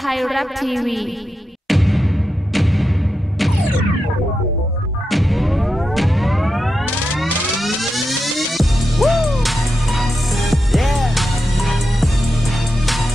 ไทยรัฐทีวี Yeah.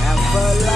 And for long.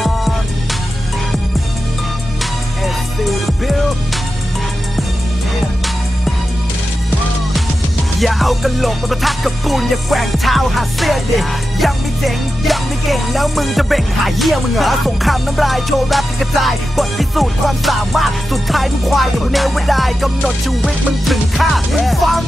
อย่าเอากระโหลกมาประทักกับปูนอย่าแกว่งเท้าหาเสื้อดิยังไม่เจ๋งยังไม่เก่งแล้วมึงจะเบ่งหาเหี้ยมึงเหรอสงครามน้ำลายโชว์แบบกระจายบทพิสูจน์ความสามารถสุดท้ายมึงควายกับเนวดายกำหนดชีวิตมึงถึงคาดมึงฟัง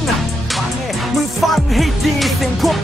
มึงฟังให้ดีเสียงพวก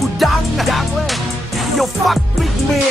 Yo fuck with me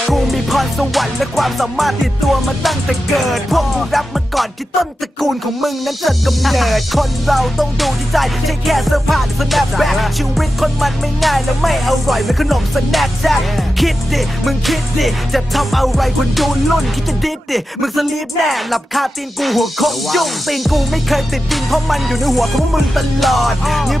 กูมีพรสวรรค์และความสามารถติดตัวมาตั้งแต่เกิด พวกกูรับมาก่อนที่ต้นตระกูลของมึงนั้นจะกำเนิด คนเราต้องดูที่ใจใช่แค่เสื้อผ้าหรือ snapback ชีวิตคนมันไม่ง่ายและไม่อร่อยเหมือนขนมสแน็คแจ็คคิดดิ มึงคิดดิ จะทำอะไรคนดูรุ่นคิดจะดิดดิ มึงสลีปแน่ หลับคาตีนกูหัวโคงยุ่งตีนกูไม่เคยติดดินเพราะมันอยู่ในหัวของพวกมึงตลอดนิ้ว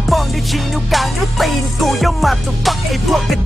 โป้งนิ้วชี้นิ้วกลางนิ้วตีนกูย่อมมาตัวฟักไอ้พวกกระจอก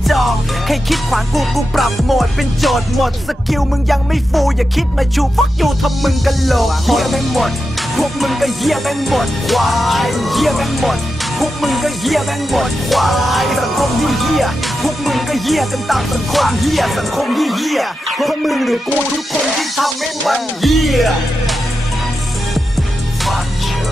ใครคิดขวางกูกูปรับโหมดเป็นโจทย์หมดสกิลมึงยังไม่ฟูอย่าคิดมาชูฟักอยู่ทำมึงกันโหลกเฮียแม่งหมด พวกมึงก็เฮียแม่งหมดควายเฮียแม่งหมด พวกมึงก็เฮียแม่งหมดควายสังคมที่เฮียพวกมึงก็เฮียกันตามสังคมเฮียสังคมที่เฮียพวกมึงหรือกูทุกคนที่ทำให้มันเฮีย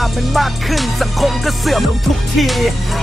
ามันมากขึ้น สังคมก็เสื่อมลงทุกที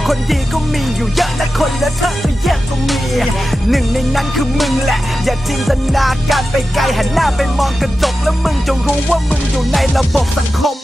คนดีก็มีอยู่เยอะนะคนและเธอก็แยกก็มี หนึ่งในนั้นคือมึงแหละ อย่าจินตนาการไปไกลหันหน้าไปมองกระจกแล้วมึงจะรู้ว่ามึงอยู่ในระบบสังคม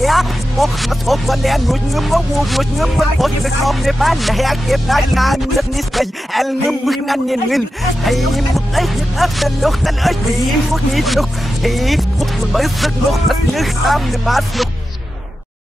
ja Och, vad tråk for lærer nu Nu må hun nu Nu må hun Prøv at komme med mand Her giver mig Nej, nu er muss i spil Alle nu må muss anden en vind Hey, må rigtig efter lugt Den øjne Vi får nyt lugt Hey, prøv at mig Så lugt Hvad nicht sammen Det er meget lugt